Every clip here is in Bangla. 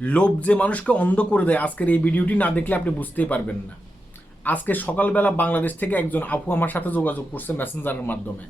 লোভ যে মানুষকে অন্ধ করে দেয়, আজকের এই ভিডিওটি না দেখলে আপনি বুঝতেই পারবেন না। আজকে সকালবেলা বাংলাদেশ থেকে একজন আপু আমার সাথে যোগাযোগ করছে মেসেঞ্জারের মাধ্যমে।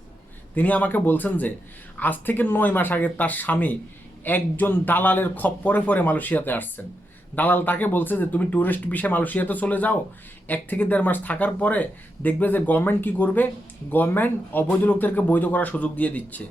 তিনি আমাকে বলছেন যে, আজ থেকে নয় মাস আগে তার স্বামী একজন দালালের খপ্পরে পরে মালয়েশিয়াতে আসছেন। দালাল তাকে বলছে যে, তুমি ট্যুরিস্ট বিষয়ে মালয়েশিয়াতে চলে যাও। এক থেকে দেড় মাস থাকার পরে দেখবে যে গভর্নমেন্ট কি করবে? গভর্নমেন্ট অবৈধ লোকদেরকে বৈধ করার সুযোগ দিয়ে দিচ্ছে।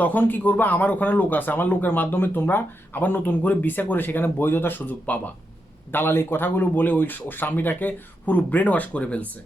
তখন কি করবে? আমার ওখানে লোক আছে। আমার লোকের মাধ্যমে তোমরা আবার নতুন করে ভিসা করে সেখানে বৈধতার সুযোগ পাবা। দালাল এই কথাগুলো বলে ওই স্বামীটাকে পুরো ব্রেন ওয়াশ করে ফেলছে।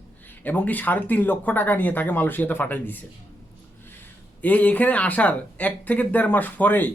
এবং কি সাড়ে তিন লক্ষ টাকা নিয়ে তাকে মালয়েশিয়াতে পাঠাই দিছে। এই, এখানে আসার এক থেকে দেড় মাস পরেই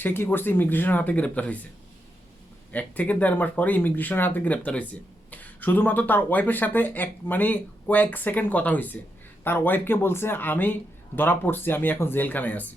সে কি করছে? ইমিগ্রেশনের হাতে গ্রেপ্তার হয়েছে। এক থেকে দেড় মাস পরে ইমিগ্রেশনের হাতে গ্রেপ্তার হয়েছে। শুধুমাত্র তার ওয়াইফের সাথে এক মানে কয়েক সেকেন্ড কথা হয়েছে। তার ওয়াইফকে বলছে, আমি ধরা পড়ছি, আমি এখন জেলখানায় আছি।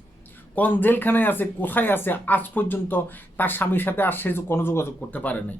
কোন জেলখানায় আছে, কোথায় আছে, আজ পর্যন্ত তার স্বামীর সাথে আর সে কোনো যোগাযোগ করতে পারে নাই।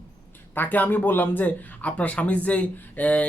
তাকে আমি বললাম যে, আপনার স্বামীর যেই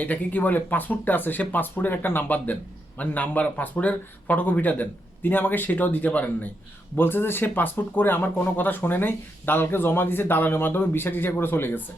এটাকে কি বলে, পাসপোর্টটা আছে, সে পাসপোর্টের একটা নাম্বার দেন। মানে নাম্বার, পাসপোর্টের ফটোকপিটা দেন। তিনি আমাকে সেটাও দিতে পারেন নাই। বলছে যে, সে পাসপোর্ট করে আমার কোনো কথা শোনে নাই, দালালকে জমা দিয়েছে, দালালের মাধ্যমে বিষা টিসা করে চলে গেছে।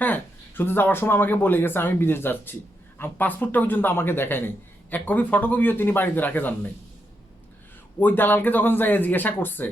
হ্যাঁ শুধু যাওয়ার সময় আমাকে বলে গেছে, আমি বিদেশ যাচ্ছি। পাসপোর্টটা পর্যন্ত আমাকে দেখায় নাই। এক কপি ফটোকপিও তিনি বাড়িতে রাখে যান নাই। ওই দালালকে যখন যাই জিজ্ঞাসা করছে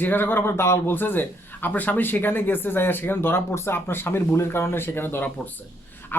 জিজ্ঞাসা করার পর দালাল বলছে যে, আপনার স্বামী সেখানে গেছে যাই সেখানে ধরা পড়ছে, আপনার স্বামীর ভুলের কারণে সেখানে ধরা পড়ছে।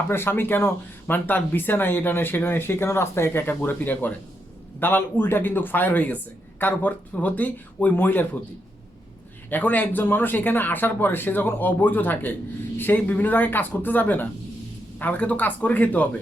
আপনার স্বামী কেন মানে তার বিছে নাই এটা নেই, সেটা নেই, সে কেন রাস্তায় একা একা ঘুরে ফিরে করে? দালাল উল্টা কিন্তু ফায়ার হয়ে গেছে, কার প্রতি? ওই মহিলার প্রতি। এখন একজন মানুষ এখানে আসার পরে সে যখন অবৈধ থাকে সেই বিভিন্ন জায়গায় কাজ করতে যাবে না? তাদেরকে তো কাজ করে খেতে হবে।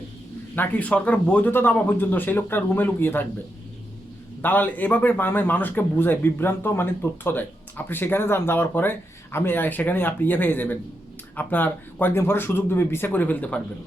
নাকি সরকার বৈধতা দেওয়া পর্যন্ত সেই লোকটা রুমে লুকিয়ে থাকবে? দালাল এভাবে মানে মানুষকে বুঝায়, বিভ্রান্ত মানে তথ্য দেয়। আপনি সেখানে যান, যাওয়ার পরে আমি সেখানে আপনি ইয়ে পেয়ে যাবেন। আপনার কয়েকদিন পরে সুযোগ দেবে, ভিসা করে ফেলতে পারবেন।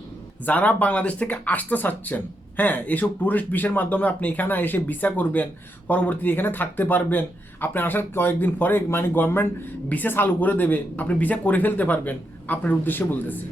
যারা বাংলাদেশ থেকে আসতে চাচ্ছেন হ্যাঁ এইসব ট্যুরিস্ট ভিসার মাধ্যমে আপনি এখানে এসে ভিসা করবেন, পরবর্তীতে এখানে থাকতে পারবেন। আপনি আসার কয়েকদিন পরে মানে গভর্নমেন্ট ভিসা চালু করে দেবে, আপনি ভিসা করে ফেলতে পারবেন, আপনার উদ্দেশ্যে বলতেছি।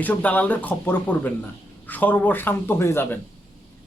এইসব দালালদের খপ্পরে পড়বেন না। সর্বশান্ত হয়ে যাবেন।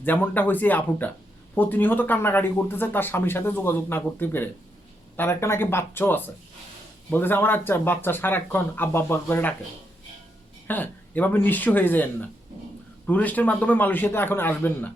যেমনটা হয়েছে এই আপুটা। প্রতিনিয়ত কান্নাকাটি করতেছে, তার স্বামীর সাথে যোগাযোগ না করতে পেরে। তার একটা নাকি বাচ্চাও আছে। বলতেছে, আমার আচ্ছা বাচ্চা সারাক্ষণ আব্বা আব্বা করে ডাকে। হ্যাঁ এভাবে নিঃস্ব হয়ে যায় না। ট্যুরিস্টের মাধ্যমে মালয়েশিয়াতে এখন আসবেন না।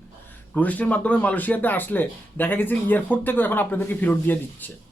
ট্যুরিস্টের মাধ্যমে মালয়েশিয়াতে আসলে দেখা গেছে এয়ারপোর্ট থেকেও এখন আপনাদেরকে ফেরত দিয়ে দিচ্ছে।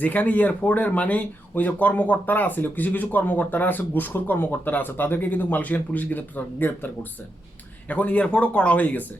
যেখানে এয়ারপোর্টের মানে ওই যে কর্মকর্তারা আছিল কিছু কিছু কর্মকর্তারা আছে ঘুষখোর কর্মকর্তারা আছে তাদেরকে কিন্তু মালয়েশিয়ান পুলিশ গ্রেপ্তার গ্রেপ্তার করছে। এখন এয়ারপোর্টও করা হয়ে গেছে।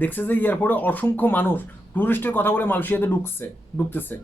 দেখছে যে এয়ারপোর্টে অসংখ্য মানুষ ট্যুরিস্টের কথা বলে মালয়েশিয়াতে ঢুকছে, ঢুকতেছে।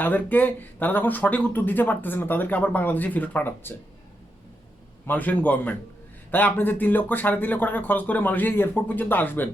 তাদেরকে, তারা যখন সঠিক উত্তর দিতে পারতেছে না, তাদেরকে আবার বাংলাদেশে ফেরত পাঠাচ্ছে। Malaysian government. তাই আপনি যে তিন লক্ষ, সাড়ে তিন লক্ষ টাকা খরচ করে মালয়েশিয়া এয়ারপোর্ট পর্যন্ত আসবেন,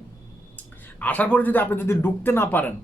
আসার পরে যদি আপনি যদি ঢুকতে না পারেন,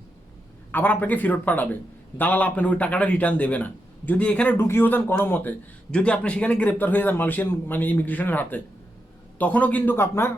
আবার আপনাকে ফেরত পাঠাবে। দালাল আপনার ওই টাকাটা রিটার্ন দেবে না। যদি এখানে ঢুকিয়েও যান কোনো মতে, যদি আপনি সেখানে গ্রেপ্তার হয়ে যান মালয়েশিয়ান মানে ইমিগ্রেশনের হাতে, তখনও কিন্তু আপনার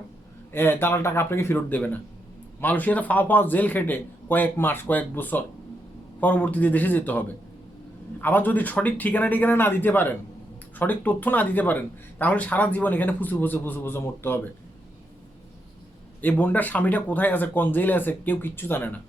দালাল টাকা আপনাকে ফেরত দেবে না। মালয়েশিয়াতে ফাও ফাও জেল খেটে কয়েক মাস, কয়েক বছর পরবর্তীতে দেশে যেতে হবে। আবার যদি সঠিক ঠিকানা ঠিকানা না দিতে পারেন, সঠিক তথ্য না দিতে পারেন, তাহলে সারা জীবন এখানে ফুসু ফুসু ফুসু ফুসু মরতে হবে। এই বোনটার স্বামীটা কোথায় আছে, কোন জেলে আছে, কেউ কিচ্ছু জানে না।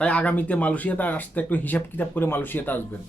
তাই আগামীতে মালয়েশিয়াতে আসতে একটু হিসাব কিতাব করে মালয়েশিয়াতে আসবেন।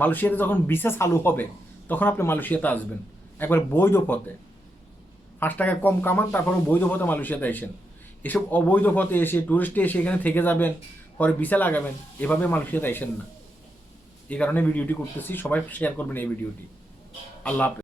মালয়েশিয়াতে যখন ভিসা চালু হবে, তখন আপনি মালয়েশিয়াতে আসবেন। একবার বৈধ পথে। পাঁচ টাকা কম কামান তারপরে বৈধ পথে মালয়েশিয়াতে এসেন এসব অবৈধ পথে এসে টুরিস্টে এসে এখানে থেকে যাবেন, পরে ভিসা লাগাবেন, এভাবে মালয়েশিয়াতে আসেন না। এই কারণে ভিডিওটি করতেছি, সবাই শেয়ার করবেন এই ভিডিওটি। আল্লাহ হাফেজ।